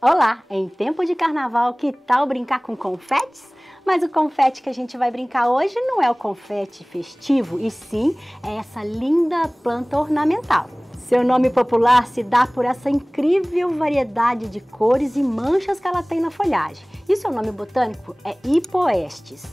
Olá, em tempo de carnaval, que tal brincar com confetes? Mas o confete que a gente vai brincar hoje não é o confete festivo, e sim é essa linda planta ornamental. Seu nome popular se dá por essa incrível variedade de cores e manchas que ela tem na folhagem. E seu nome botânico é Hipoestes.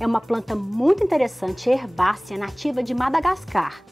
É uma planta muito interessante, herbácea, nativa de Madagascar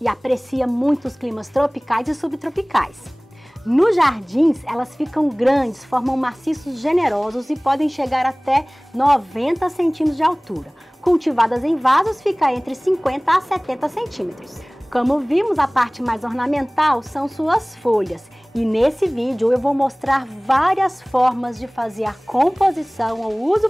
e aprecia muito os climas tropicais e subtropicais. Nos jardins, elas ficam grandes, formam maciços generosos e podem chegar até 90 centímetros de altura. Cultivadas em vasos, fica entre 50 a 70 centímetros. Como vimos, a parte mais ornamental são suas folhas. E nesse vídeo eu vou mostrar várias formas de fazer a composição ou uso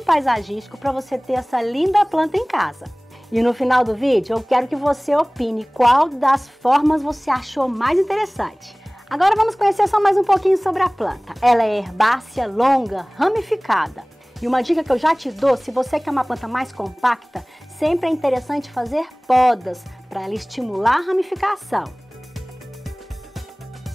paisagístico para você ter essa linda planta em casa. E no final do vídeo eu quero que você opine qual das formas você achou mais interessante. Agora vamos conhecer só mais um pouquinho sobre a planta. Ela é herbácea, longa, ramificada. E uma dica que eu já te dou, se você quer uma planta mais compacta, sempre é interessante fazer podas para ela estimular a ramificação.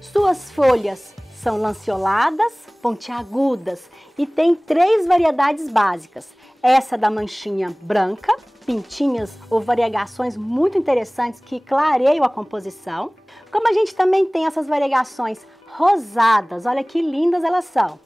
Suas folhas são lanceoladas, pontiagudas e tem três variedades básicas. Essa da manchinha branca, pintinhas ou variegações muito interessantes que clareiam a composição. Como a gente também tem essas variegações rosadas, olha que lindas elas são.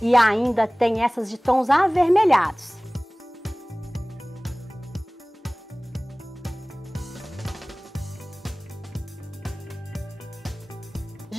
E ainda tem essas de tons avermelhados.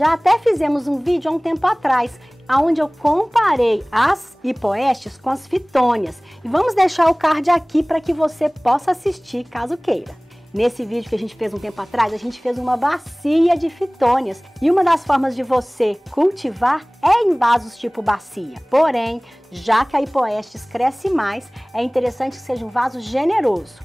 Já até fizemos um vídeo há um tempo atrás, onde eu comparei as hipoestes com as fitônias. E vamos deixar o card aqui para que você possa assistir caso queira. Nesse vídeo que a gente fez um tempo atrás, a gente fez uma bacia de fitônias. E uma das formas de você cultivar é em vasos tipo bacia. Porém, já que a hipoestes cresce mais, é interessante que seja um vaso generoso.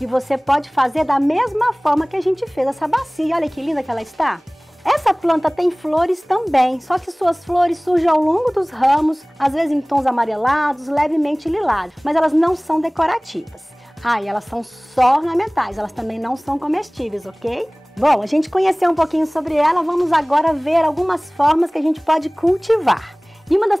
E você pode fazer da mesma forma que a gente fez essa bacia. Olha que linda que ela está! Essa planta tem flores também, só que suas flores surgem ao longo dos ramos, às vezes em tons amarelados, levemente lilados, mas elas não são decorativas. Ah, e elas são só ornamentais, elas também não são comestíveis, ok? Bom, a gente conheceu um pouquinho sobre ela, vamos agora ver algumas formas que a gente pode cultivar. E uma das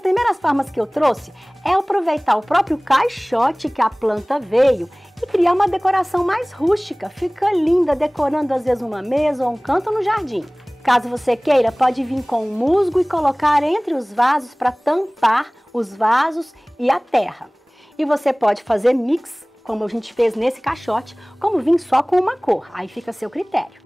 primeiras formas que eu trouxe é aproveitar o próprio caixote que a planta veio e criar uma decoração mais rústica. Fica linda decorando às vezes uma mesa ou um canto no jardim. Caso você queira, pode vir com musgo e colocar entre os vasos para tampar os vasos e a terra. E você pode fazer mix, como a gente fez nesse caixote, como vir só com uma cor, aí fica a seu critério.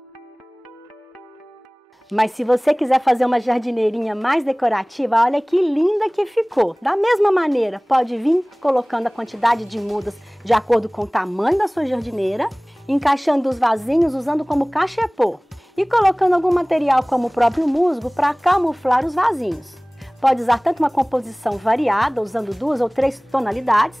Mas se você quiser fazer uma jardineirinha mais decorativa, olha que linda que ficou. Da mesma maneira, pode vir colocando a quantidade de mudas de acordo com o tamanho da sua jardineira encaixando os vasinhos usando como cachepô e colocando algum material como o próprio musgo para camuflar os vasinhos. Pode usar tanto uma composição variada, usando duas ou três tonalidades,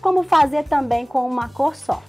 como fazer também com uma cor só.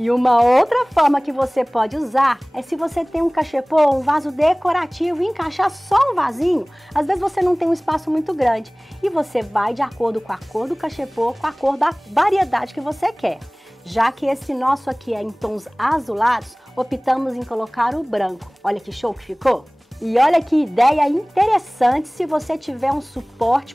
E uma outra forma que você pode usar é se você tem um cachepô, um vaso decorativo e encaixar só um vasinho, às vezes você não tem um espaço muito grande e você vai de acordo com a cor do cachepô, com a cor da variedade que você quer. Já que esse nosso aqui é em tons azulados, optamos em colocar o branco. Olha que show que ficou! E olha que ideia interessante se você tiver um suporte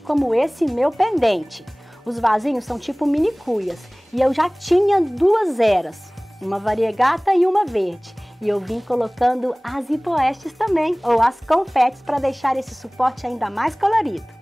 como esse meu pendente. Os vasinhos são tipo mini cuias e eu já tinha duas eras uma variegata e uma verde. E eu vim colocando as hipoestes também, ou as confetes, para deixar esse suporte ainda mais colorido.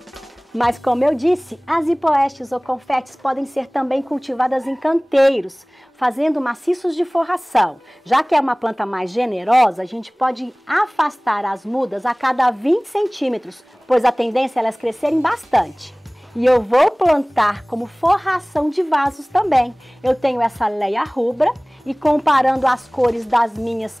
Mas como eu disse, as hipoestes ou confetes podem ser também cultivadas em canteiros, fazendo maciços de forração. Já que é uma planta mais generosa, a gente pode afastar as mudas a cada 20 centímetros, pois a tendência é elas crescerem bastante. E eu vou plantar como forração de vasos também. Eu tenho essa leia rubra E comparando as cores das minhas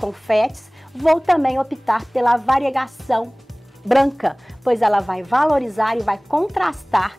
confetes, vou também optar pela variegação branca, pois ela vai valorizar e vai contrastar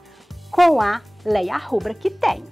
com a leia rubra que tem.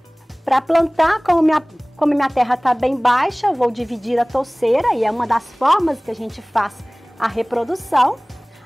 Para plantar, como minha, como minha terra está bem baixa, vou dividir a touceira e é uma das formas que a gente faz a reprodução,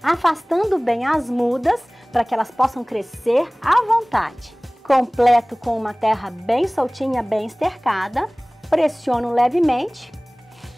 afastando bem as mudas para que elas possam crescer à vontade. Completo com uma terra bem soltinha, bem estercada, pressiono levemente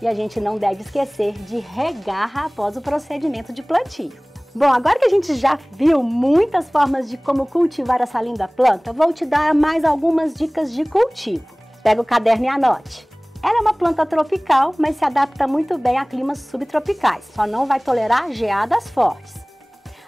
e a gente não deve esquecer de regar após o procedimento de plantio. Bom, agora que a gente já viu muitas formas de como cultivar essa linda planta, vou te dar mais algumas dicas de cultivo. Pega o caderno e anote. Ela é uma planta tropical, mas se adapta muito bem a climas subtropicais, só não vai tolerar geadas fortes.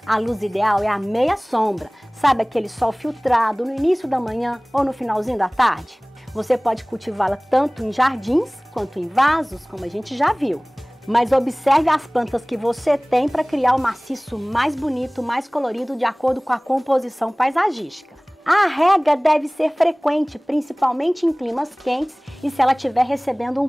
A luz ideal é a meia sombra, sabe aquele sol filtrado no início da manhã ou no finalzinho da tarde? Você pode cultivá-la tanto em jardins quanto em vasos, como a gente já viu. Mas observe as plantas que você tem para criar o maciço mais bonito, mais colorido, de acordo com a composição paisagística. A rega deve ser frequente, principalmente em climas quentes e se ela estiver recebendo um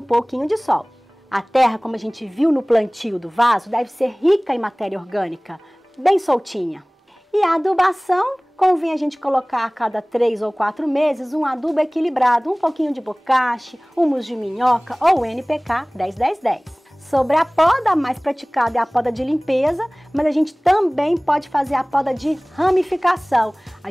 pouquinho de sol. A terra, como a gente viu no plantio do vaso, deve ser rica em matéria orgânica, bem soltinha. E a adubação, convém a gente colocar a cada três ou quatro meses um adubo equilibrado, um pouquinho de bocache, humus de minhoca ou NPK 10-10-10. Sobre a poda, a mais praticada é a poda de limpeza, mas a gente também pode fazer a poda de ramificação. A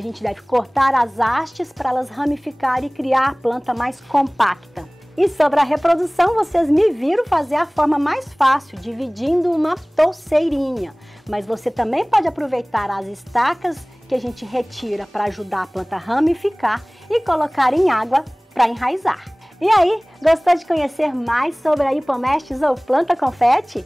gente deve cortar as hastes para elas ramificar e criar a planta mais compacta. E sobre a reprodução, vocês me viram fazer a forma mais fácil, dividindo uma touceirinha. Mas você também pode aproveitar as estacas que a gente retira para ajudar a planta a ramificar e colocar em água para enraizar. E aí, gostou de conhecer mais sobre a hipomestes ou planta confete?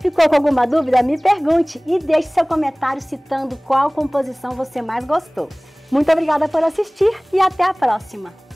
Ficou com alguma dúvida? Me pergunte e deixe seu comentário citando qual composição você mais gostou. Muito obrigada por assistir e até a próxima!